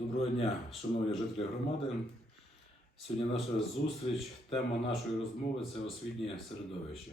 Доброго дня, шановні жителі громади. Сьогодні наша зустріч, тема нашої розмови це освітнє середовище.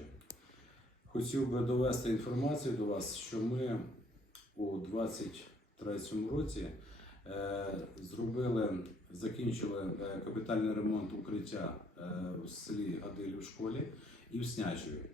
Хотів би довести інформацію до вас, що ми у 2023 році е, зробили, закінчили е, капітальний ремонт укриття е, в селі Гадилі в школі і в Снячеві.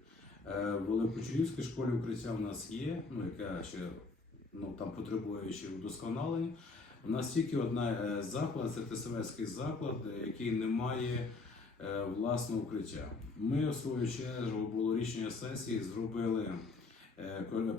В Великочурівській школі укриття в нас є, ну, яке ще ну, там потребує ще удосконалення. У нас тільки одна е, заклад, це ТСВський заклад, е, який не має е, власного укриття. Ми, у свою чергу, було рішення сесії, зробили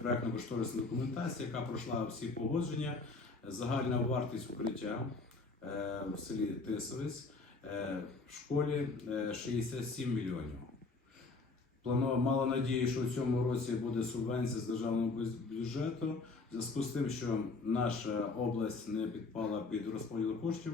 проєктно кошторисну документацію, яка пройшла всі погодження. Загальна вартість укриття в селі Тисовець в школі е, 67 мільйонів. Планував мало надії, що у цьому році буде субвенція з державного бюджету. В зв'язку з тим, що наша область не підпала під розподіл коштів,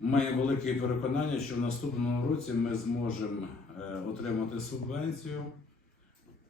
має велике переконання, що в наступному році ми зможемо е, отримати субвенцію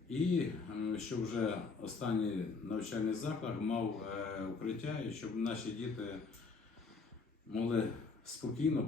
і щоб вже останній навчальний заклад мав е, укриття, і щоб наші діти могли спокійно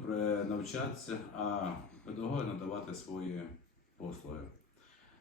навчатися, а педагоги надавати свої послуги.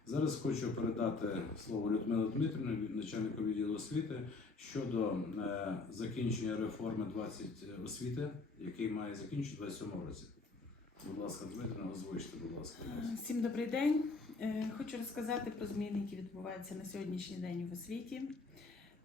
Зараз хочу передати слово Людмилі Дмитрівні, начальнику відділу освіти, щодо е, закінчення реформи 20 освіти, який має закінчити у 27 році. Будь ласка, Дмитрівна, озвучте, будь ласка. Всім добрий день. Е, Хочу розказати про зміни, які відбуваються на сьогоднішній день в освіті.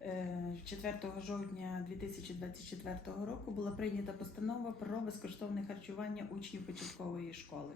Е, 4 жовтня 2024 року була прийнята постанова про безкоштовне харчування учнів початкової школи.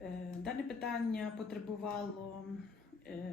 Е, Дане питання потребувало е,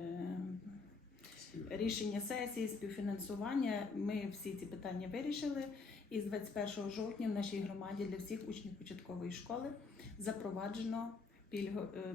рішення сесії, співфінансування. Ми всі ці питання вирішили. І з 21 жовтня в нашій громаді для всіх учнів початкової школи запроваджено е,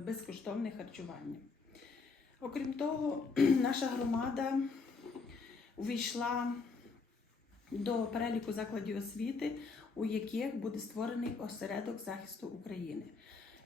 безкоштовне харчування. Окрім того, наша громада увійшла до переліку закладів освіти, у яких буде створений осередок захисту України.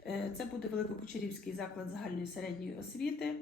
Е, Це буде Великокучерівський заклад загальної середньої освіти,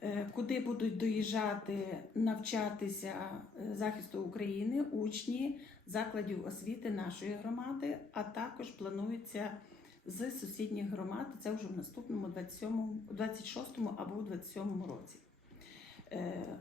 е, куди будуть доїжджати навчатися е, захисту України учні закладів освіти нашої громади, а також планується з сусідніх громад. Це вже в наступному 27, 26 або 27 році.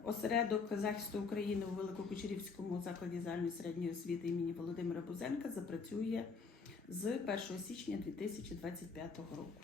Осередок захисту України у Великокучерівському закладі загальної середньої освіти імені Володимира Бузенка запрацює з 1 січня 2025 року.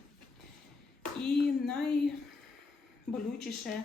І найболючіше,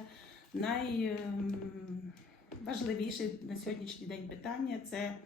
найважливіше на сьогоднішній день питання це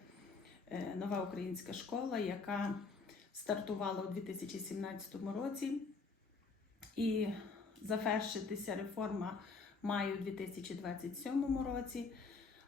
е, нова українська школа, яка стартувала у 2017 році. І завершитися реформа має у 2027 році.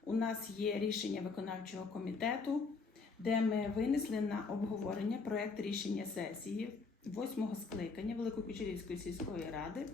У нас є рішення виконавчого комітету, де ми винесли на обговорення проект рішення сесії восьмого скликання Великокучерівської сільської ради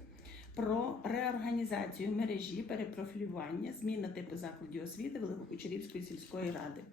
про реорганізацію мережі перепрофілювання, зміна типу закладів освіти Великокучерівської сільської ради.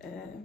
Е,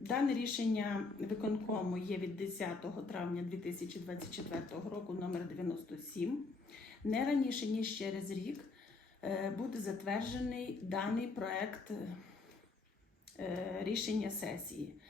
Дане рішення виконкому є від 10 травня 2024 року номер 97. Не раніше ніж через рік е, буде затверджений даний проект рішення сесії.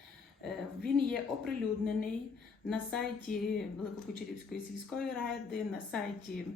Е, Він є оприлюднений на сайті Великокучерівської сільської ради, на сайті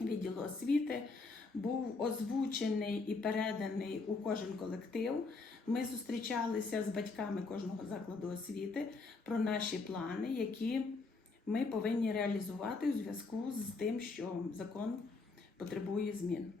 відділу освіти. Був озвучений і переданий у кожен колектив. Ми зустрічалися з батьками кожного закладу освіти про наші плани, які ми повинні реалізувати у зв'язку з тим, що закон потребує змін.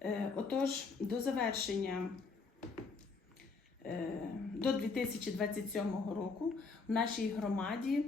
Е, Отож, до завершення е, до 2027 року в нашій громаді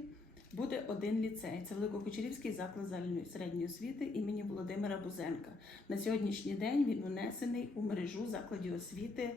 буде один ліцей. Це Великокучерівський заклад середньої освіти імені Володимира Бузенка. На сьогоднішній день він внесений у мережу закладів освіти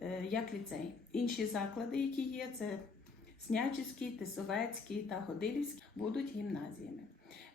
е, як ліцей. Інші заклади, які є, це Снячівський, Тисовецький та Годилівський, будуть гімназіями.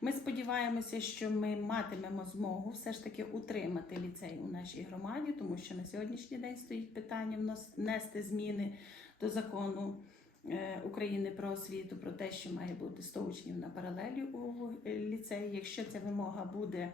Ми сподіваємося, що ми матимемо змогу все ж таки утримати ліцей у нашій громаді, тому що на сьогоднішній день стоїть питання внести зміни до закону е, України про освіту, про те, що має бути 100 учнів на паралелі у е, ліцеї. Якщо ця вимога буде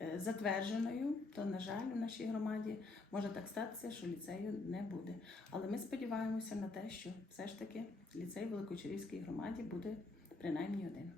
е, затвердженою, то, на жаль, у нашій громаді може так статися, що ліцею не буде. Але ми сподіваємося на те, що все ж таки ліцей в Великочерівській громаді буде принаймні один.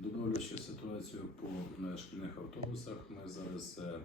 Доновлюючи ситуацію по шкільних автобусах, ми зараз е,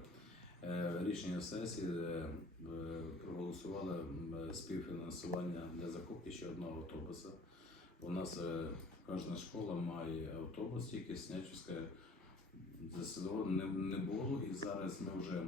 е, рішення сесії е, проголосували співфінансування для закупки ще одного автобуса. У нас кожна школа має автобус, тільки Снячівська ЗСО не, було. І зараз ми вже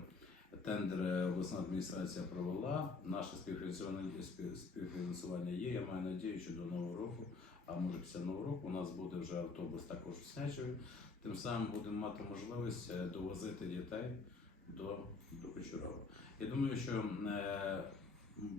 тендер обласна адміністрація провела. Наше співфінансування, спів- співфінансування є. Я маю надію, що до нового року а може після нового року у нас буде вже автобус також в Снячеві. Тим самим будемо мати можливість е, довозити дітей до, до Кочурова. Я думаю, що е,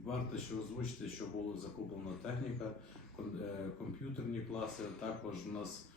варто ще озвучити, що було закуплена техніка, е, комп'ютерні класи. Також у нас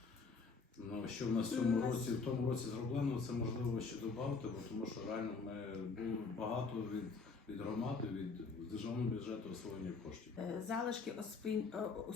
ну, що в нас в цьому році, в тому році зроблено, це можливо ще додати, бо тому що реально ми було багато від, від громади, від державного бюджету освоєння коштів. Е, Залишки е,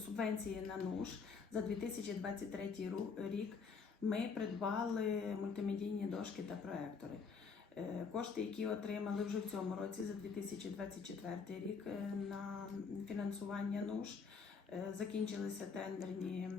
субвенції на НУШ за 2023 рік ми придбали мультимедійні дошки та проектори. Е, Кошти, які отримали вже в цьому році за 2024 рік на фінансування НУШ, е, закінчилися тендерні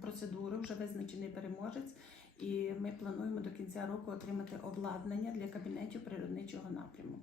процедури, вже визначений переможець, і ми плануємо до кінця року отримати обладнання для кабінетів природничого напряму.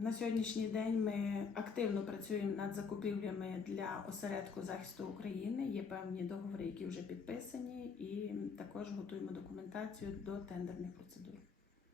На сьогоднішній день ми активно працюємо над закупівлями для осередку захисту України. Є певні договори, які вже підписані, і також готуємо документацію до тендерних процедур.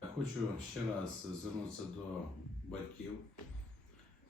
Я хочу ще раз звернутися до батьків,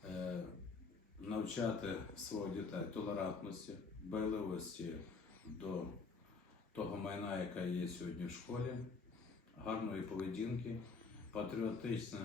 е, навчати своїх дітей толерантності, байливості до того майна, яке є сьогодні в школі, гарної поведінки, патріотичне,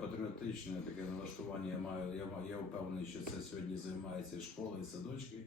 патріотичне таке налаштування. Я маю, я, я впевнений, що це сьогодні займається і школа, і садочки.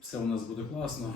Все у нас буде класно.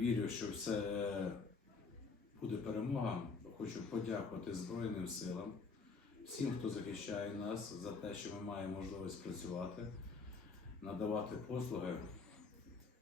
Вірю, що все буде перемога. Хочу подякувати Збройним силам, всім, хто захищає нас, за те, що ми маємо можливість працювати, надавати послуги.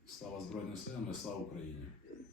Слава Збройним силам і слава Україні!